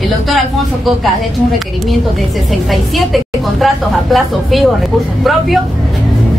El doctor Alfonso Coca ha hecho un requerimiento de 67 contratos a plazo fijo, recursos propios,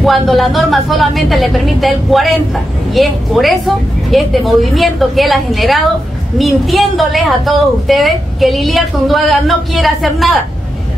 cuando la norma solamente le permite el 40. Y es por eso este movimiento que él ha generado, mintiéndoles a todos ustedes que Lilia Tunduaga no quiere hacer nada.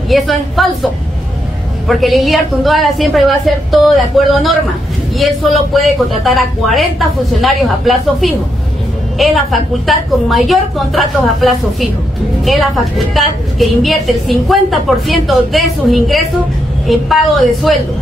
Y eso es falso. Porque Lilia Tunduaga siempre va a hacer todo de acuerdo a norma. Y él solo puede contratar a 40 funcionarios a plazo fijo es la facultad con mayor contratos a plazo fijo. Es la facultad que invierte el 50% de sus ingresos en pago de sueldo.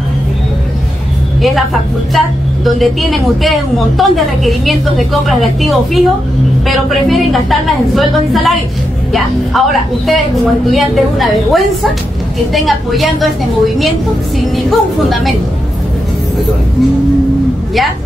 Es la facultad donde tienen ustedes un montón de requerimientos de compras de activos fijos, pero prefieren gastarlas en sueldos y salarios. ¿ya? Ahora, ustedes como estudiantes es una vergüenza que estén apoyando este movimiento sin ningún fundamento.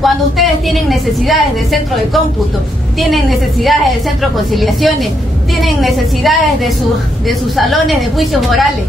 Cuando ustedes tienen necesidades de centro de cómputo, tienen necesidades de centro de conciliaciones, tienen necesidades de, sus de sus salones de juicios orales,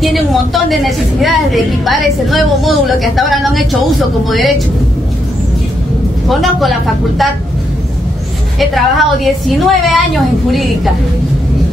tienen un montón de necesidades de equipar ese nuevo módulo que hasta ahora no han hecho uso como derecho. Conozco la facultad, he trabajado 19 años en jurídica,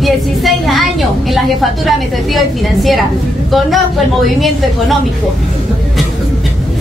16 años en la jefatura administrativa y financiera, conozco el movimiento económico,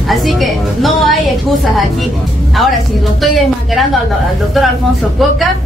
Así que no hay excusas aquí. Ahora, si lo estoy desmascarando al, doctor Alfonso Coca,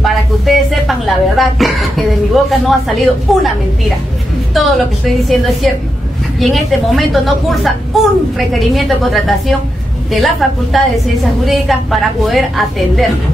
para que ustedes sepan la verdad, porque de mi boca no ha salido una mentira. Todo lo que estoy diciendo es cierto. Y en este momento no cursa un requerimiento de contratación de la Facultad de Ciencias Jurídicas para poder atenderlo.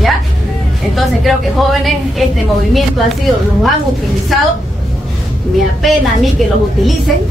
¿Ya? Entonces creo que jóvenes, este movimiento ha sido, los han utilizado. Me apena a mí que los utilicen,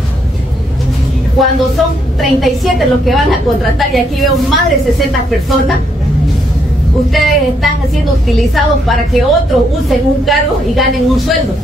cuando son 37 los que van a contratar y aquí veo más de 60 personas, ustedes están siendo utilizados para que otros usen un cargo y ganen un sueldo.